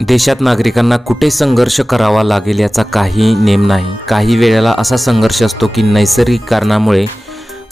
देशात नागरिकांना कुठे संघर्ष करावा लागेल याचा काही नेम नाही. काही वेळेला असा संघर्ष असतो की नैसर्गिक कारणामुळे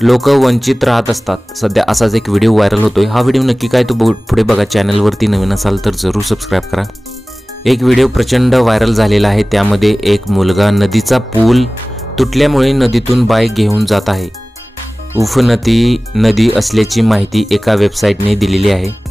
लोक वंचित राहत असतात. सध्या असाच एक व्हिडिओ व्हायरल होतोय. हा व्हिडिओ नक्की काय तो पुढे बघा. चॅनलवरती नवीन असाल तर जरूर सबस्क्राईब करा. एक व्हिडिओ प्रचंड व्हायरल झालेला आहे. त्यामध्ये एक मुलगा नदीचा पूल तुटल्यामुळे नदीतून बाईक घेऊन जात आहे. उफनती नदी असल्याची माहिती एका वेबसाईटने दिलेली आहे.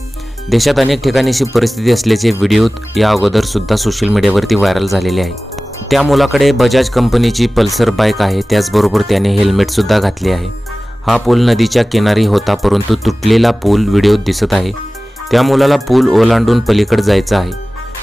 देशात अनेक ठिकाणी अशी परिस्थिती असल्याचे व्हिडिओ या अगोदर सुद्धा सोशल मीडियावरती व्हायरल झालेले आहे. त्या मुलाकडे बजाज कंपनीची पल्सर बाईक आहे त्याचबरोबर त्याने हेल्मेटसुद्धा घातले आहे. हा पूल नदीच्या किनारी होता परंतु तुटलेला पूल व्हिडिओत दिसत आहे. त्या मुलाला पूल ओलांडून पलीकडे जायचं आहे.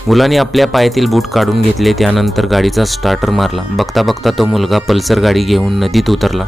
मुलाने आपल्या पायातील बूट काढून घेतले त्यानंतर गाडीचा स्टार्टर मारला. बघता बघता तो मुलगा पल्सर गाडी घेऊन नदीत उतरला.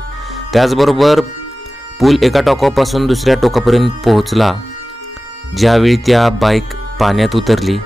त्याचबरोबर पूल एका टोकापासून दुसऱ्या टोकापर्यंत पोहोचला. ज्यावेळी त्या बाईक पाण्यात उतरली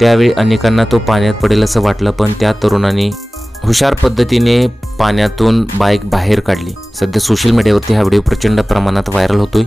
त्यावेळी अनेकांना तो पाण्यात पडेल असं वाटलं पण त्या तरुणाने हुशार पद्धतीने पाण्यातून बाईक बाहेर काढली. सध्या सोशल मीडियावरती हा व्हिडिओ प्रचंड प्रमाणात व्हायरल होतोय.